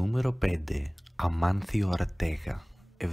Νούμερο 5. Αμάνθιο Αρτέγα 75,2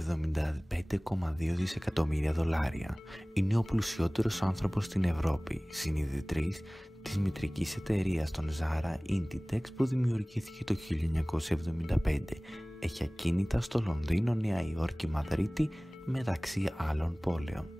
δισεκατομμύρια δολάρια. Είναι ο πλουσιότερος άνθρωπος στην Ευρώπη, συνειδητρής της μητρικής εταιρείας των Zara Inditex που δημιουργήθηκε το 1975. Έχει ακίνητα στο Λονδίνο, Νέα Υόρκη, Μαδρίτη μεταξύ άλλων πόλεων.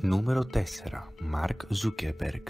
Νούμερο 4. Mark Zuckerberg,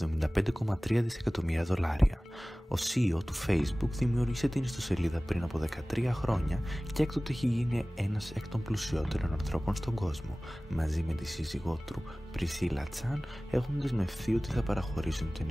75,3 δισεκατομμύρια δολάρια. Ο CEO του Facebook δημιούργησε την ιστοσελίδα πριν από 13 χρόνια και έκτοτε έχει γίνει ένας εκ των πλουσιότερων ανθρώπων στον κόσμο. Μαζί με τη σύζυγό του, Priscilla Chan, έχουν δεσμευθεί ότι θα παραχωρήσουν το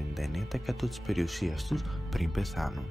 99% της περιουσίας τους πριν πεθάνουν.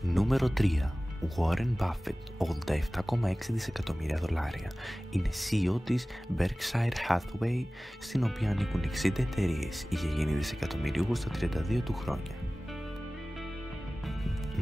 Νούμερο 3. Warren Buffett, 87,6 δισεκατομμύρια δολάρια. Είναι CEO της Berkshire Hathaway, στην οποία ανήκουν 60 εταιρείες. Είχε γίνει δισεκατομμυρίουχο στα 32 του χρόνια.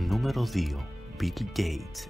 Νούμερο 2. Bill Gates,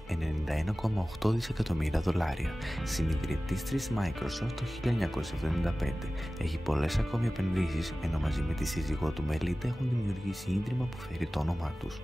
91,8 δισεκατομμύρια δολάρια, συνειδητής της Microsoft το 1975. Έχει πολλές ακόμη επενδύσεις, ενώ μαζί με τη σύζυγό του Melinda έχουν δημιουργήσει ίδρυμα που φέρει το όνομά τους.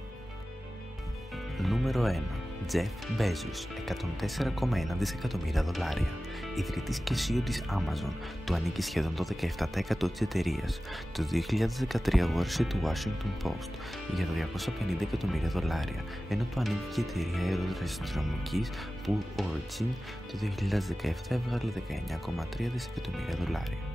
Νούμερο 1. Jeff Bezos, 104,1 δισεκατομμύρια δολάρια. Ιδρυτής και CEO της Amazon, του ανήκει σχεδόν το 17% της εταιρείας. Το 2013 αγόρισε του Washington Post για 250 εκατομμύρια δολάρια, ενώ του ανήκει και η εταιρεία αεροδραστηριομικής Pool Origin το 2017 έβγαλε 19,3 δισεκατομμύρια δολάρια.